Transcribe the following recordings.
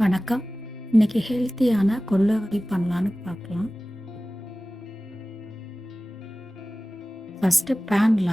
வணக்கம். இன்னைக்கு ஹெல்த்தியான கொள்ளவரி பண்ணலான்னு பார்க்கலாம். ஃபஸ்ட்டு பேனில்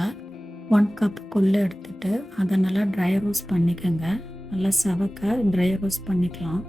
ஒன் கப் கொள்ளை எடுத்துட்டு அதை நல்லா ட்ரை ரோஸ் பண்ணிக்கோங்க. நல்லா சவக்க ட்ரை ரோஸ் பண்ணிக்கலாம்.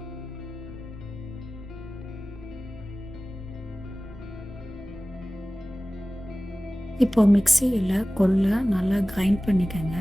இப்போ மிக்சியில் கொள்ளை நல்லா கிரைண்ட் பண்ணிக்கோங்க.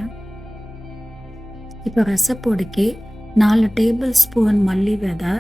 இப்போ ரசப்பொடிக்கு நாலு டேபிள் ஸ்பூன் மல்லி விதை.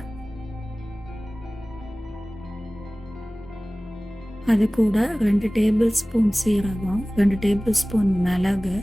அது கூட ரெண்டு டேபிள் ஸ்பூன் சீரகம் ரெண்டு டேபிள் ஸ்பூன் மிளகு.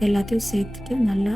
எல்லாத்தையும் சேர்த்துட்டு நல்லா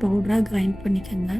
பவுடராக கிரைண்ட் பண்ணிக்கோங்க.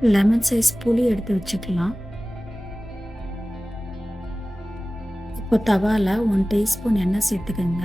லெமன் சைஸ் புளி எடுத்து வச்சுக்கலாம். இப்போ தவாவில் ஒன் டீஸ்பூன் எண்ணெய் சேர்த்துக்கோங்க.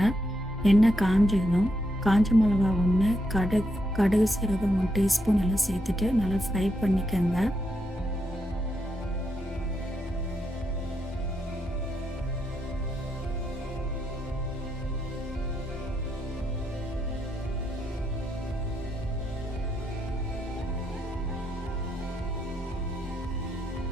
எண்ணெய் காஞ்சதும் காஞ்ச மிளகா ஒன்று கடுகு கடுகு சீரகம் ஒன் டீஸ்பூன் எல்லாம் சேர்த்துட்டு நல்லா ஃப்ரை பண்ணிக்கோங்க.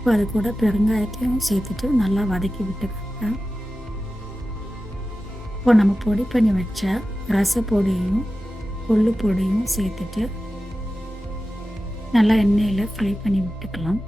இப்போ அது கூட பெருங்காயத்தையும் சேர்த்துட்டு நல்லா வதக்கி விட்டுக்கோங்க இப்போ நம்ம பொடி பண்ணி வச்ச ரசப்பொடியும் கொள்ளு பொடியும் சேர்த்துட்டு நல்லா எண்ணெயில் ஃப்ரை பண்ணி விட்டுக்கலாம்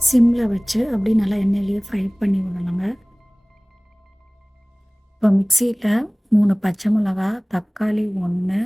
சிம்மில் வச்சு அப்படி நல்லா எண்ணெயிலேயே ஃப்ரை பண்ணி விடலாங்க இப்போ மிக்சியில் மூணு பச்சை மிளகா தக்காளி ஒன்று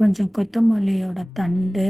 கொஞ்சம் கொத்தமல்லியோட தண்டு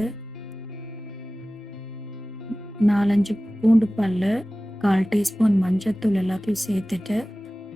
நாலஞ்சு பூண்டு பல் கால் டீஸ்பூன் மஞ்சத்தூள் எல்லாத்தையும் சேர்த்துட்டு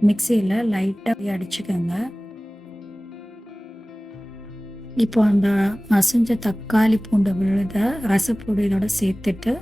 மிக்சியில் லைட்டாக அடிச்சுக்கோங்க. இப்போ அந்த அசைஞ்ச தக்காளி பூண்டு விழுத ரசப்பொடி இதோட சேர்த்துட்டு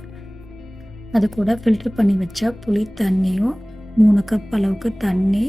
அது கூட ஃபில்டர் பண்ணி வச்ச புளி தண்ணியும் மூணு கப் அளவுக்கு தண்ணி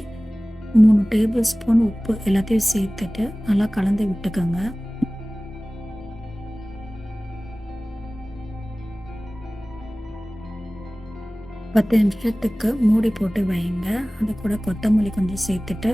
மூணு டேபிள் ஸ்பூன் உப்பு எல்லாத்தையும் சேர்த்துட்டு நல்லா கலந்து விட்டுக்கோங்க. பத்து நிமிஷத்துக்கு மூடி போட்டு வைங்க. அது கூட கொத்தமல்லி கொஞ்சம் சேர்த்துட்டு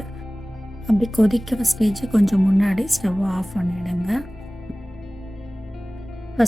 அப்படி கொதிக்கிற ஸ்டேஜ் கொஞ்சம் முன்னாடி ஸ்டவ் ஆஃப் பண்ணிவிடுங்க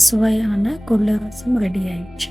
சுவையான கொள்ளு ரசம் ரெடி ஆயிடுச்சு.